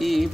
Yves,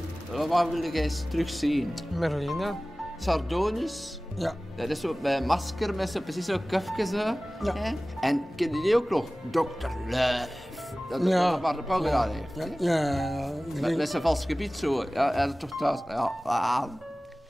wat wil jij eens terugzien? Merlina. Sardonis? Ja. Dat is zo bij een masker met zo precies zo'n kufje zo. Ja. Hè? En ken je die ook nog? Dr. Luif. Dat is Ja. wat Bart de Pauw gedaan heeft. Ja, ja, ik Met, met zijn vals gebied zo. Ja, hij had toch thuis. Ja, ah,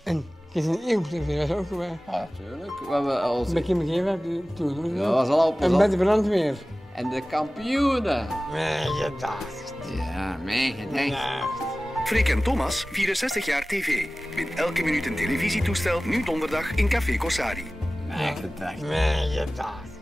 En je is een eeuw tv, was ook bij. ja, natuurlijk. We hebben als... Met Kim Gever toen. ook Ja, zo. was al op En met de brandweer. En de kampioenen. Mijn gedacht. Ja, mijn gedacht. Freek en Thomas, 64 jaar tv. Win elke minuut een televisietoestel, nu donderdag in Café Corsari. Mijn gedacht. Mijn gedacht.